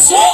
Pasok!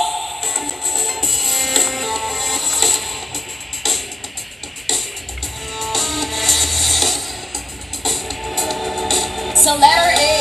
Sa letter A.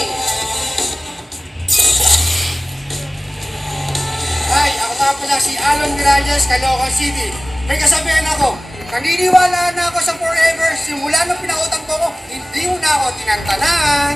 Hi, ako nga pala si Alon Miralles, Caloocan City. May kasabihan ako, naniniwala na ako sa forever, simula nung pinautang ko ko, hindi mo na ako tinantanan.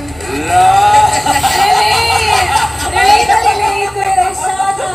Relate na relate ko rin sana.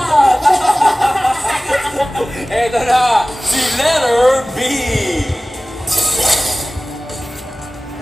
Eto na, si letter B.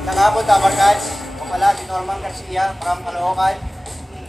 Nangabot Tabarkats, ako pala si Norman Garcia, from Caloocan.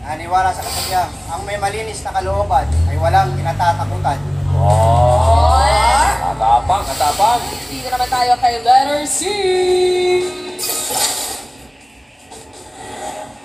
Naniwala sa kasabihan, ang may malinis na kalooban ay walang kinatatakutan. Oh, katapang, katapang. Dito naman tayo kay letter C.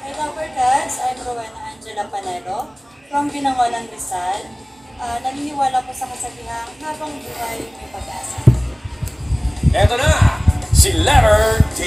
Hi, Lover Cats. I'm Rowena Angela Panero from Binangonan, Rizal. Ah, naniniwala po sa kasabihang habang buhay may pag-asa. Eto na, si letter T.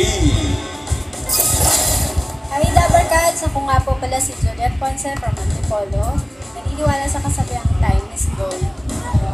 Hi, Dabber Cats! Ako nga po pala si Juliet Ponce from Antipolo. Naniniwala sa kasabihang time is gold.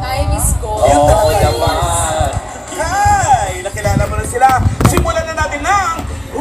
Time is gold. Oh, naman. Hi! Nakilala mo na sila. Simulan na natin ng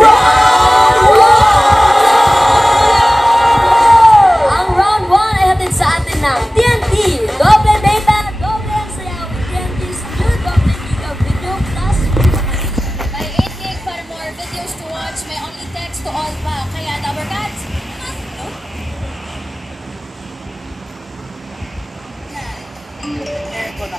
Ang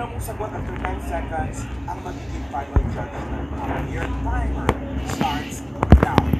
una mong sagot after 10 seconds ang magiging final judgment. Your timer starts now.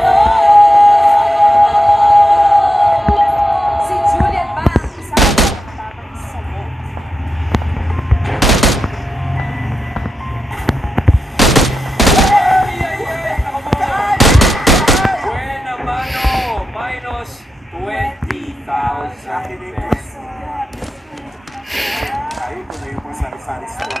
Sari-sari store.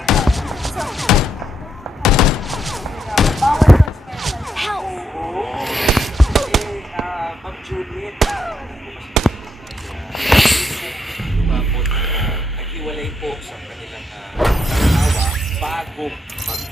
Help! Eh, ah, Ma'am Juliet, naghiwalay po sa kanilang ah, asawa bago mag-10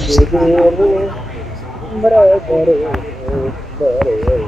berguru berguru berguru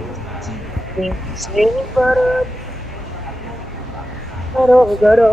Garo garo garo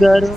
garo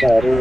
garo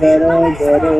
garo garo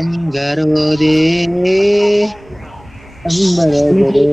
ಅಂಗರೋದೆ ಅಂಬರೋದೆ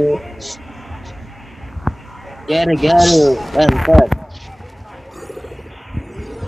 ಗ್ಯಾರು ಗ್ಯಾರು ಬಂತರ್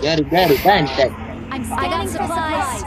ಗ್ಯಾರು I got supplies.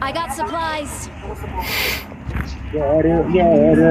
I got supplies. Garu, garu.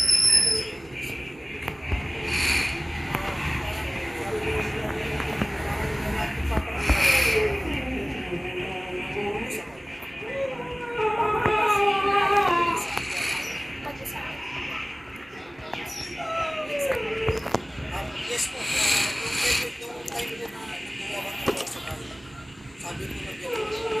I'll be one of your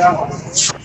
Yeah.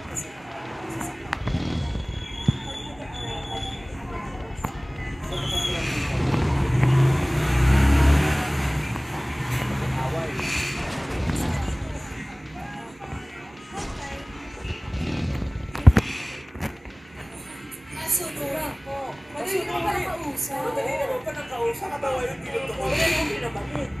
Madali naman pa nakausap. Kabawa yung tinutukoy. Ano yung pinabalik?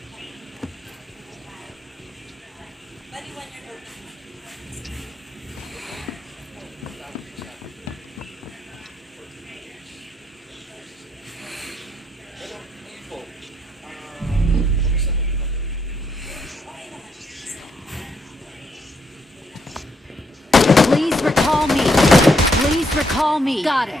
Call me. Got it.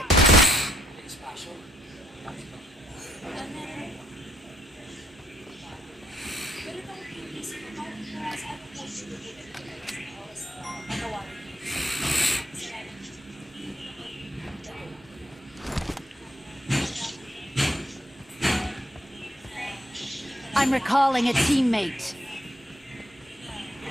I'm recalling a teammate.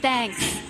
Thanks.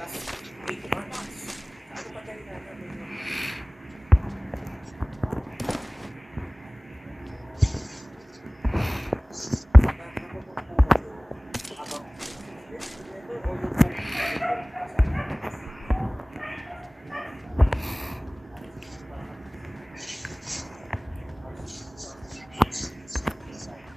las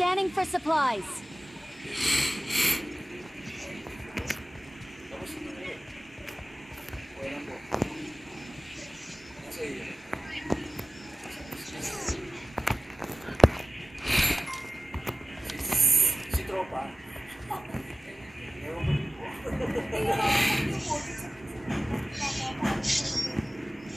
Scanning for supplies.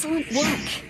Excellent work.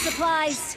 supplies.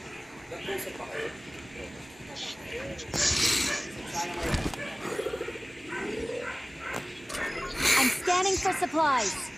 I'm scanning for supplies.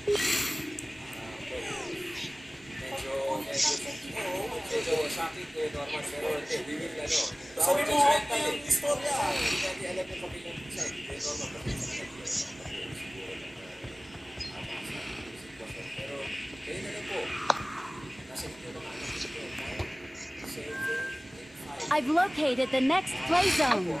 I've located the next play zone.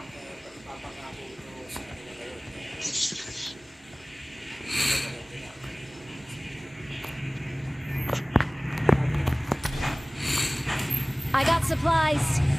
I got supplies.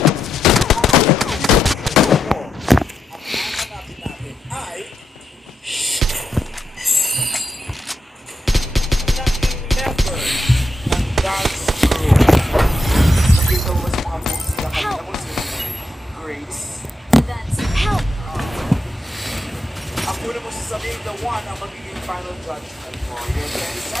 one ang magiging final judgment mo. You understand?